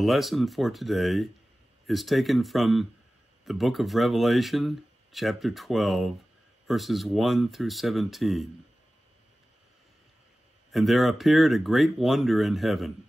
The lesson for today is taken from the book of Revelation, chapter 12, verses 1 through 17. And there appeared a great wonder in heaven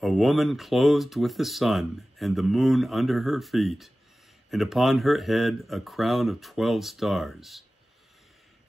a woman clothed with the sun and the moon under her feet, and upon her head a crown of twelve stars.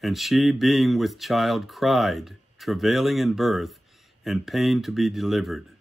And she, being with child, cried, travailing in birth, and pain to be delivered.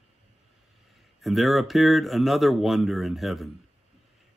And there appeared another wonder in heaven.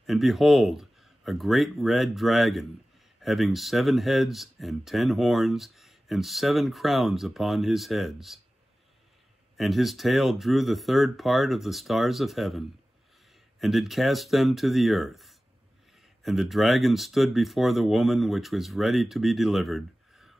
And behold, a great red dragon, having seven heads and ten horns, and seven crowns upon his heads. And his tail drew the third part of the stars of heaven, and did cast them to the earth. And the dragon stood before the woman which was ready to be delivered,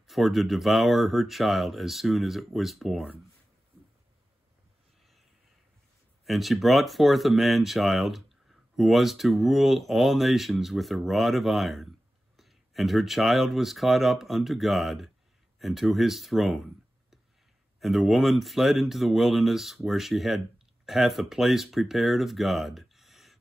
for to devour her child as soon as it was born. And she brought forth a man child, who was to rule all nations with a rod of iron. And her child was caught up unto God and to his throne. And the woman fled into the wilderness, where she had hath a place prepared of God,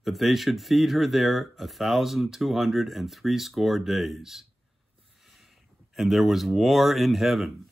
that they should feed her there a thousand two hundred and threescore days. And there was war in heaven.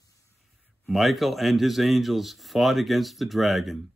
Michael and his angels fought against the dragon,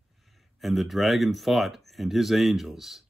and the dragon fought and his angels,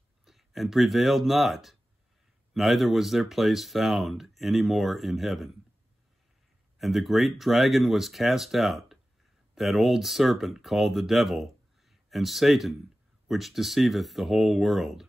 and prevailed not, neither was their place found any more in heaven. And the great dragon was cast out, that old serpent called the devil, and Satan, which deceiveth the whole world.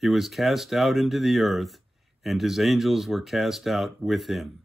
He was cast out into the earth, and his angels were cast out with him.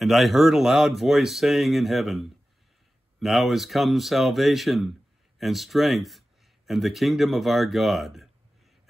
And I heard a loud voice saying in heaven, Now is come salvation and strength and the kingdom of our God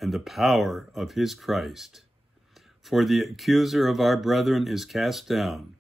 and the power of his Christ. For the accuser of our brethren is cast down,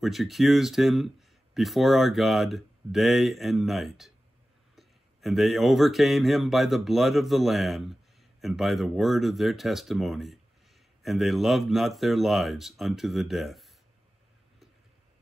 which accused him before our God day and night. And they overcame him by the blood of the Lamb and by the word of their testimony, and they loved not their lives unto the death.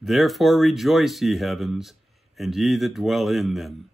Therefore rejoice, ye heavens, and ye that dwell in them.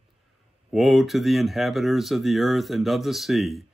Woe to the inhabitants of the earth and of the sea,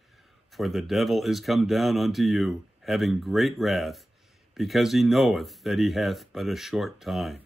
for the devil is come down unto you, having great wrath, because he knoweth that he hath but a short time.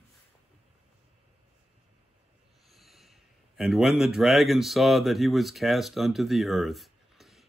And when the dragon saw that he was cast unto the earth,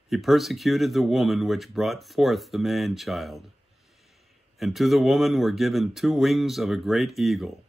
he persecuted the woman which brought forth the man child. And to the woman were given two wings of a great eagle,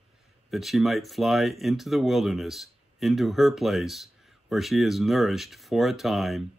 that she might fly into the wilderness, into her place, where she is nourished for a time,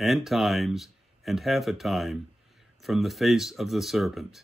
and times, and half a time, from the face of the serpent.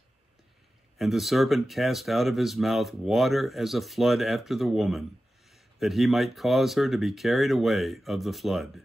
And the serpent cast out of his mouth water as a flood after the woman, that he might cause her to be carried away of the flood.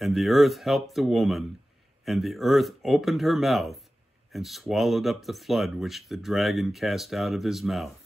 And the earth helped the woman, and the earth opened her mouth and swallowed up the flood which the dragon cast out of his mouth.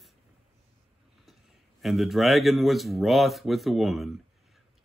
And the dragon was wroth with the woman,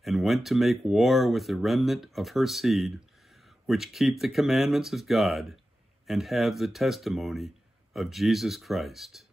and went to make war with the remnant of her seed, which keep the commandments of God and have the testimony of Jesus Christ.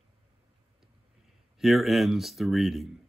Here ends the reading.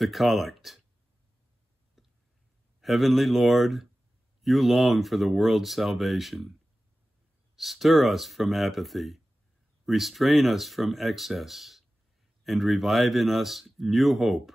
The Collect. Heavenly Lord, you long for the world's salvation. Stir us from apathy, restrain us from excess, and revive in us new hope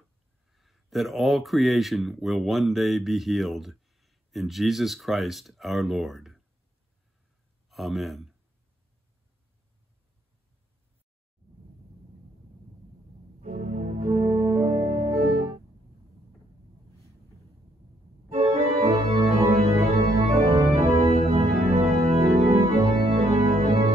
that all creation will one day be healed in Jesus Christ our Lord. Amen.